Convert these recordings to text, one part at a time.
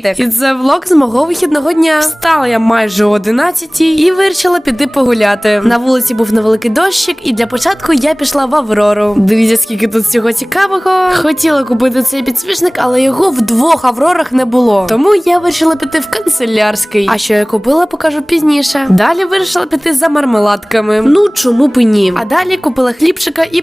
Привітик! І це влог з мого вихідного дня. Встала я майже о 11 і вирішила піти погуляти. На вулиці був невеликий дощик, і для початку я пішла в Аврору. Дивіться, скільки тут всього цікавого. Хотіла купити цей підсвічник, але його в двох Аврорах не було. Тому я вирішила піти в канцелярський. А що я купила, покажу пізніше. Далі вирішила піти за мармеладками. Ну чому б ні? А далі купила хлібчика і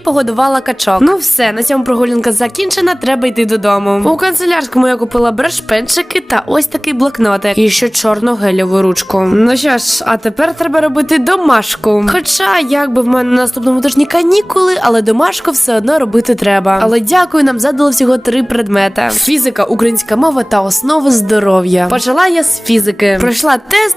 погодувала качок. Ну все, на цьому прогулянка закінчена. Треба йти додому. У канцелярському я купила брешпенчики та ось такий блокнотик. І ще чорну гелеву ручку. Ну що ж, а тепер треба робити домашку. Хоча, якби в мене на наступному тижні канікули, але домашку все одно робити треба. Але дякую, нам задали всього три предмети: фізика, українська мова та основи здоров'я. Почала я з фізики. Пройшла тест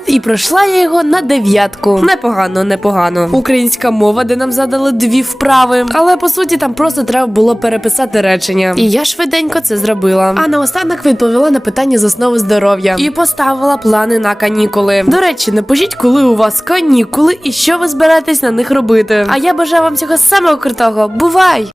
і пройшла я його на дев'ятку. Непогано, непогано. Українська мова, де нам задали дві вправи. Але по суті там просто треба було переписати речення. І я швиденько це зробила. А наостанок відповіла на питання з основи здоров'я і поставила плани на канікули. До речі, напишіть, коли у вас канікули і що ви збираєтесь на них робити. А я бажаю вам всього самого крутого. Бувай!